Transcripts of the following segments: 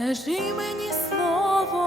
Скажи мені слово,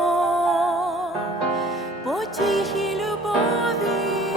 потіхи любові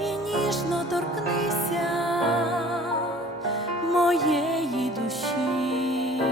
і ніжно торкнися моєї душі,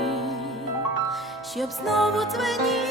щоб знову дзвеніли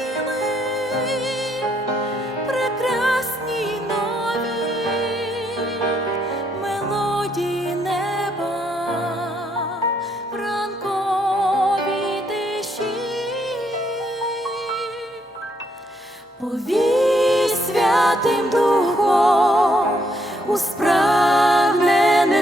у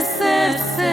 серце,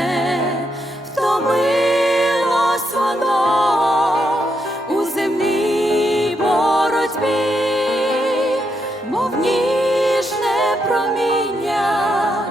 втомилось воно у земній боротьбі, мов ніжне проміння,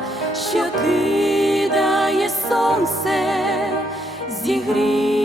що кидає сонце, зігрій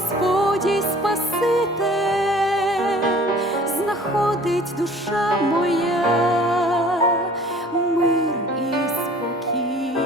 мій Господь і Спаситель, знаходить душа моя, мир і спокій,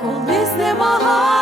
коли знемагаю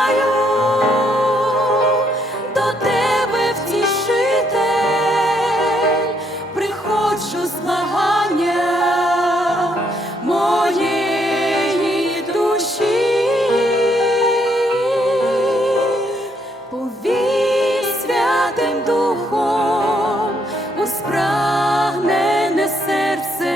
у спрагнене серце,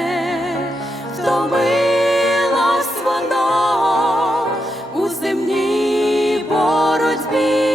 втомилось воно у земній боротьбі,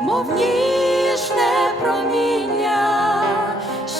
мов ніжне проміння,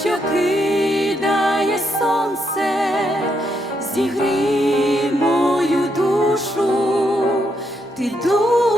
що кидає сонце, зігрій мою душу, ти Духом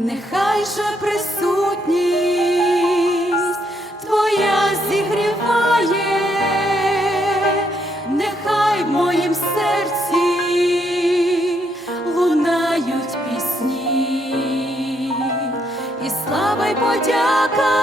Нехай же присутність твоя зігріває, нехай в моїм серці лунають пісні, і слава й подяка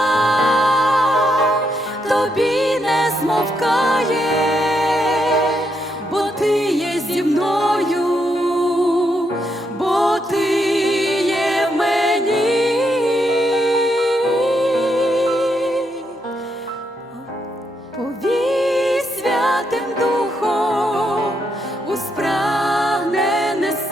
тобі не змовкає,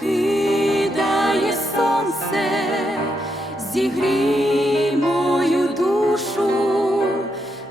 кидає сонце, зігрій мою душу,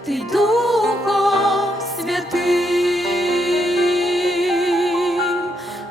ти Духом Святий,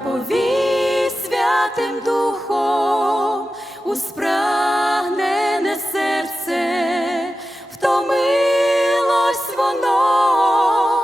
повій святим духом у спрагнене серце, втомилось воно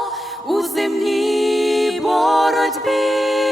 у земній боротьбі,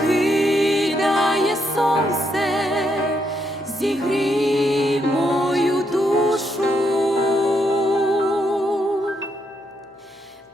кидає сонце, зігрій мою душу.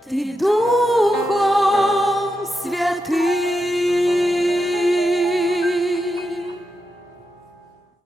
Ти Духом Святим.